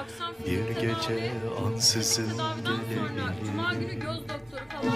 akşam Bir gece ansızın gelebilir. cuma günü göz doktoru falan.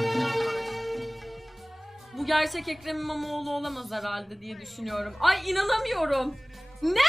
Bu gerçek Ekrem İmamoğlu olamaz herhalde diye düşünüyorum. Ay inanamıyorum. Ne?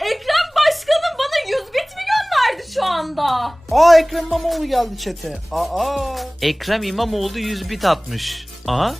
Ekrem Başkanım bana 100 bit mi gönderdi şu anda? Aa Ekrem İmamoğlu geldi çete. Aa. Ekrem İmamoğlu 100 bit atmış. Aha.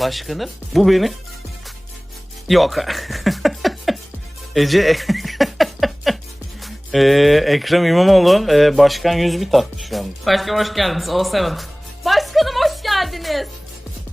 Başkanım. Bu benim. Yok. Ece Ee, Ekrem İmamoğlu e, başkan 100 bit attı şu anda. Başkanım hoş geldiniz. O seven. Başkanım hoş geldiniz.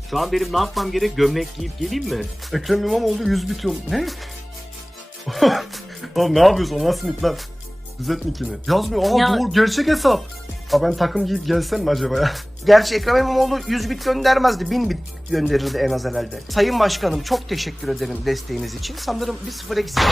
Şu an benim ne yapmam gerek? Gömlek giyip geleyim mi? Ekrem İmamoğlu 100 bit yol. Ne? Oğlum ne yapıyorsun? O nasıl nick lan? Düzelt nickini. Yazmıyor. Aa Ya- doğru gerçek hesap. Aa ben takım giyip gelsem mi acaba ya? Gerçi Ekrem İmamoğlu 100 bit göndermezdi. 1000 bit gönderirdi en az herhalde. Sayın Başkanım çok teşekkür ederim desteğiniz için. Sanırım bir sıfır eksik.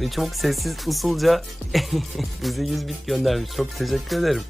Ve çok sessiz usulca bize 100 bit göndermiş. Çok teşekkür ederim.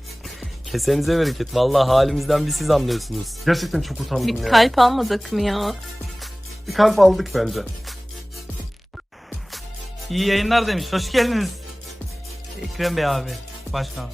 Kesenize bereket. Vallahi halimizden bir siz anlıyorsunuz. Gerçekten çok utandım Bir ya. kalp almadık mı ya? Bir kalp aldık bence. İyi yayınlar demiş. Hoş geldiniz. Ekrem Bey abi. Başkan.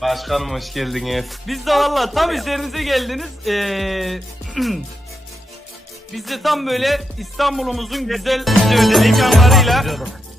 Başkanım hoş geldiniz. Biz de valla tam üzerinize geldiniz. Ee, biz de tam böyle İstanbul'umuzun güzel mekanlarıyla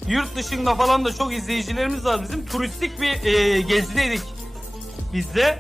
yurt dışında falan da çok izleyicilerimiz var. Bizim turistik bir e, gezideydik biz de.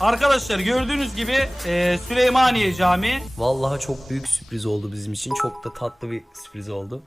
Arkadaşlar gördüğünüz gibi e, Süleymaniye Camii Vallahi çok büyük sürpriz oldu bizim için. Çok da tatlı bir sürpriz oldu.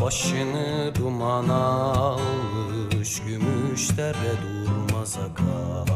Başını duman almış Gümüş dere durmaz akar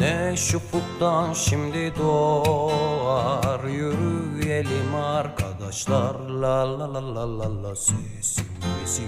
Güneş ufuktan şimdi doğar Yürüyelim arkadaşlar. La la la la la la Sesimizi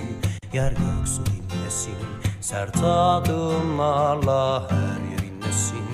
yer gök su dinlesin. Sert adımlarla her yer inlesin.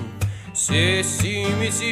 Sesimizi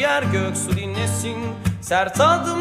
yer gök su dinlesin. Sert adım